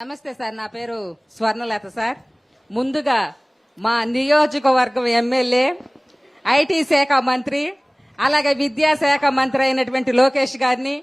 నమస్తే సార్ నా పేరు స్వర్ణలత సార్. ముందుగా మా నియోజకవర్గం ఎమ్మెల్యే ఐటీ శాఖ మంత్రి అలాగే విద్యాశాఖ మంత్రి అయినటువంటి లోకేష్ గారిని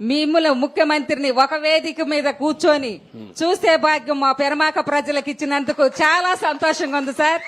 మిమ్మల్ని ముఖ్యమంత్రిని ఒక వేదిక మీద కూర్చొని చూసే భాగ్యం మా పెరమాక ప్రజలకు ఇచ్చినందుకు చాలా సంతోషంగా ఉంది సార్.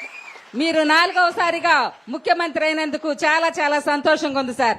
మీరు నాలుగవసారిగా ముఖ్యమంత్రి అయినందుకు చాలా చాలా సంతోషంగా ఉంది సార్.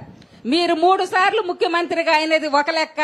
మీరు మూడు సార్లు ముఖ్యమంత్రిగా అయినది ఒక లెక్క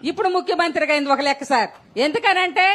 ఇప్పుడు ముఖ్యమంత్రిగా అయింది ఒక లెక్క సార్. ఎందుకనంటే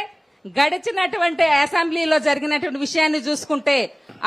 గడిచినటువంటి అసెంబ్లీలో జరిగినటువంటి విషయాన్ని చూసుకుంటే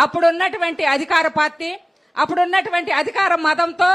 అప్పుడున్నటువంటి అధికార పార్టీ అప్పుడున్నటువంటి అధికార మతంతో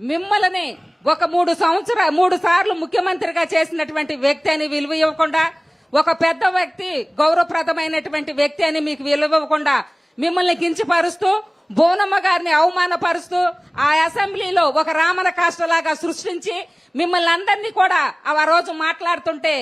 మిమ్మల్ని ఒక మూడు సంవత్సర మూడు సార్లు ముఖ్యమంత్రిగా చేసినటువంటి వ్యక్తి అని విలువ ఇవ్వకుండా ఒక పెద్ద వ్యక్తి గౌరవప్రదమైనటువంటి వ్యక్తి అని మీకు విలువ ఇవ్వకుండా మిమ్మల్ని కించపరుస్తూ బోనమ్మ గారిని అవమానపరుస్తూ ఆ అసెంబ్లీలో ఒక రామన కాష్టలాగా సృష్టించి మిమ్మల్ని అందరినీ కూడా ఆ రోజు మాట్లాడుతుంటే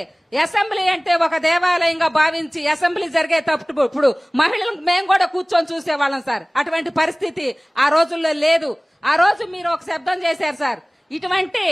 అసెంబ్లీ అంటే ఒక దేవాలయంగా భావించి అసెంబ్లీ జరిగే తప్పుడు ఇప్పుడు మహిళలు మేము కూడా కూర్చొని చూసేవాళ్ళం సార్. అటువంటి పరిస్థితి ఆ రోజుల్లో లేదు. ఆ రోజు మీరు ఒక శబ్దం చేశారు సార్. ఇటువంటి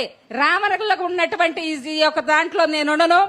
రామనగర్లకు ఉన్నటువంటి ఈ యొక్క దాంట్లో నేను ఉండను.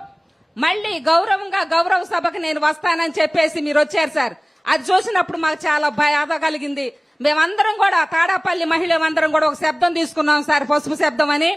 మళ్ళీ గౌరవంగా గౌరవ సభకు నేను వస్తానని చెప్పేసి మీరు వచ్చారు సార్. అది చూసినప్పుడు మాకు చాలా బాధ కలిగింది. మేమందరం కూడా తాడాపల్లి మహిళలందరం కూడా ఒక శబ్దం తీసుకున్నాం సార్ పసుపు శబ్దం అని.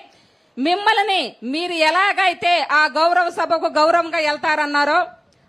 మిమ్మల్ని మీరు ఎలాగైతే ఆ గౌరవ సభకు గౌరవంగా వెళ్తారన్నారో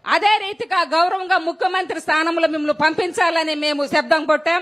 అదే రీతిగా గౌరవంగా ముఖ్యమంత్రి స్థానంలో మిమ్మల్ని పంపించాలని మేము శబ్దం కొట్టాం.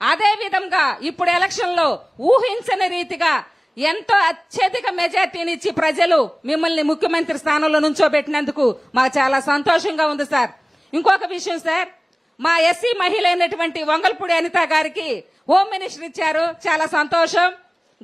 అదే విధంగా ఇప్పుడు ఎలక్షన్లో ఊహించని రీతిగా ఎంతో అత్యధిక మెజార్టీని ఇచ్చి ప్రజలు మిమ్మల్ని ముఖ్యమంత్రి స్థానంలో నుంచోబెట్టినందుకు మాకు చాలా సంతోషంగా ఉంది సార్. ఇంకొక విషయం సార్ మా ఎస్సీ మహిళ అయినటువంటి వంగల్పూడి అనిత గారికి హోమ్ మినిస్టర్ ఇచ్చారు. చాలా సంతోషం.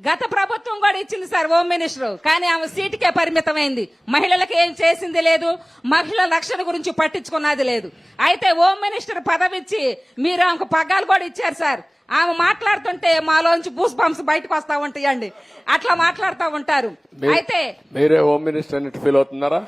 గత ప్రభుత్వం కూడా ఇచ్చింది సార్ హోమ్ మినిస్టర్. కానీ ఆమె సీటుకే పరిమితమైంది. మహిళలకు ఏం చేసింది లేదు. మహిళల రక్షణ గురించి పట్టించుకున్నది లేదు. అయితే హోమ్ మినిస్టర్ పదవి ఇచ్చి మీరు ఆమెకు పగ్గాలు కూడా ఇచ్చారు సార్. ఆమె మాట్లాడుతుంటే మాలోంచి బూస్ బంప్స్ బయటకు వస్తా ఉంటాయండి. అట్లా మాట్లాడుతూ ఉంటారు. అయితే మీరే హోమ్ మినిస్టర్ ఫీల్ అవుతున్నారా?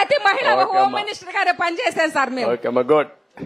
ప్రతి మహిళ హోమ్. మినిస్టర్ గారే పనిచేశారు సార్ మేము.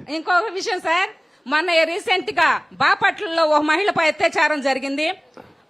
ఇంకొక విషయం సార్ మొన్న రీసెంట్గా బాపట్లలో ఒక మహిళపై అత్యాచారం జరిగింది.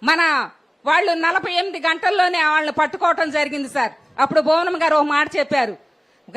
మన వాళ్ళు నలభై ఎనిమిది గంటల్లోనే వాళ్ళని పట్టుకోవటం జరిగింది సార్. అప్పుడు భువనం గారు ఒక మాట చెప్పారు.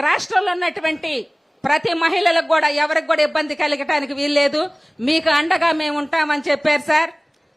రాష్ట్రంలో ఉన్నటువంటి ప్రతి మహిళలకు కూడా ఎవరికి కూడా ఇబ్బంది కలగటానికి వీల్లేదు. మీకు అండగా మేము ఉంటామని చెప్పారు సార్.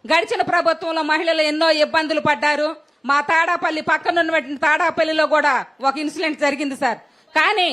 గడిచిన ప్రభుత్వంలో మహిళలు ఎన్నో ఇబ్బందులు పడ్డారు. మా తాడాపల్లి పక్కన ఉన్నటువంటి తాడాపల్లిలో కూడా ఒక ఇన్సిడెంట్ జరిగింది సార్. కానీ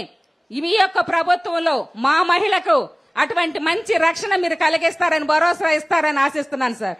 మీ యొక్క ప్రభుత్వంలో మా మహిళకు అటువంటి మంచి రక్షణ మీరు కలిగిస్తారని భరోసా ఇస్తారని ఆశిస్తున్నాను సార్.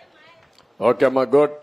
ఓకే అమ్మా గుడ్.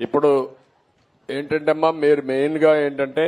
ఇప్పుడు ఏంటంటే అమ్మా మీరు మెయిన్గా ఏంటంటే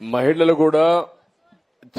మహిళలు కూడా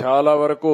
చాలా వరకు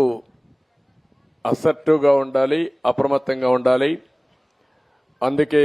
అసర్టివ్గా ఉండాలి అప్రమత్తంగా ఉండాలి. అందుకే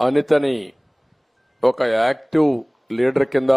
అనితని ఒక యాక్టివ్ లీడర్ కింద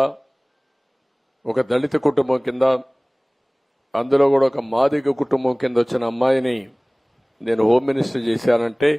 ఒక దళిత కుటుంబం కింద అందులో కూడా ఒక మాదిగ కుటుంబం కింద వచ్చిన అమ్మాయిని నేను హోమ్ మినిస్టర్ చేశానంటే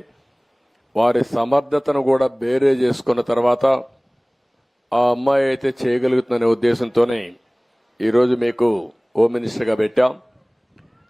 వారి సమర్థతను కూడా బేరే చేసుకున్న తర్వాత ఆ అమ్మాయి అయితే చేయగలుగుతుందనే ఉద్దేశంతోనే ఈరోజు మీకు హోమ్ మినిస్టర్గా పెట్టాం.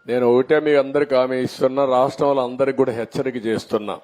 నేను ఒకటే మీ అందరికి హామీ ఇస్తున్నా రాష్ట్రంలో అందరికి కూడా హెచ్చరిక చేస్తున్నా.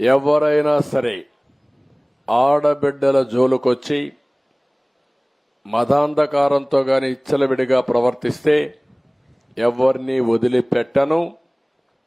ఎవరైనా సరే ఆడబిడ్డల జోలుకొచ్చి మదాంధకారంతో గాని ఇచ్చలవిడిగా ప్రవర్తిస్తే ఎవరిని వదిలిపెట్టను.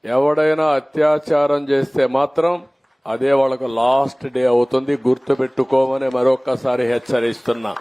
ఎవడైనా అత్యాచారం చేస్తే మాత్రం అదే వాళ్ళకు లాస్ట్ డే అవుతుంది. గుర్తుపెట్టుకోమని మరొక్కసారి హెచ్చరిస్తున్నా.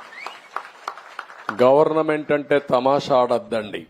గవర్నమెంట్ అంటే తమాషా ఆడద్దండి.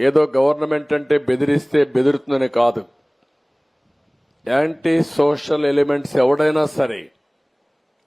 ఏదో గవర్నమెంట్ అంటే బెదిరిస్తే బెదిరుతుందని కాదు. యాంటీ సోషల్ ఎలిమెంట్స్ ఎవడైనా సరే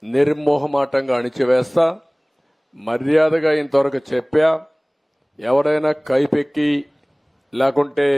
నిర్మోహమాటంగా అణిచివేస్తా మర్యాదగా ఇంతవరకు చెప్పా ఎవరైనా కైపెక్కి లేకుంటే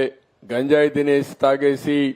గంజాయి తినేసి తాగేసి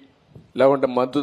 లేకుంటే మద్దు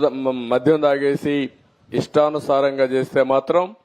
మద్యం తాగేసి ఇష్టానుసారంగా చేస్తే మాత్రం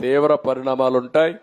తీవ్ర పరిణామాలు ఉంటాయి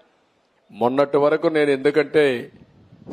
మొన్నటి వరకు నేను ఎందుకంటే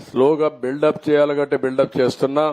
స్లోగా బిల్డప్ చేయాలి కంటే బిల్డప్ చేస్తున్నా.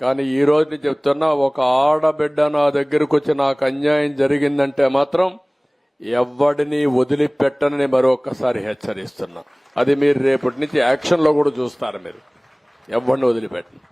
కానీ ఈ రోజు నేను చెప్తున్నా ఒక ఆడబిడ్డ నా దగ్గరకు వచ్చి నాకు అన్యాయం జరిగిందంటే మాత్రం ఎవడిని వదిలిపెట్టనని మరొకసారి హెచ్చరిస్తున్నా. అది మీరు రేపటి నుంచి యాక్షన్లో కూడా చూస్తారు మీరు. ఎవరిని వదిలిపెట్టను.